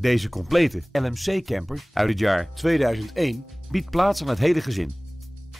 Deze complete LMC-camper uit het jaar 2001 biedt plaats aan het hele gezin.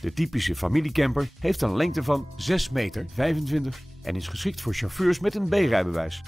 De typische familiecamper heeft een lengte van 6 meter 25 en is geschikt voor chauffeurs met een B-rijbewijs.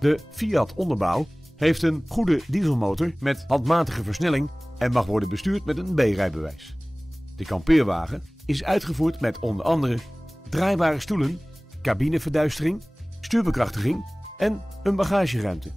De Fiat onderbouw heeft een goede dieselmotor met handmatige versnelling en mag worden bestuurd met een B-rijbewijs. De kampeerwagen is uitgevoerd met onder andere draaibare stoelen, cabineverduistering, stuurbekrachtiging en een bagageruimte.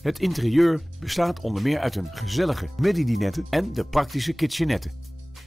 Het interieur bestaat onder meer uit een gezellige middendinette en de praktische kitchenette.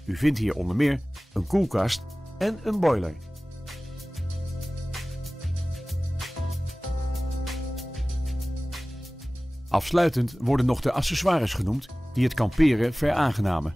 U vindt hier onder meer een koelkast en een boiler. Afsluitend worden nog de accessoires genoemd die het kamperen veraangenamen.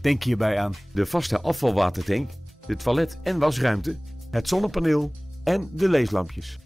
Denk hierbij aan de vaste afvalwatertank, de toilet- en wasruimte, het zonnepaneel en de leeslampjes.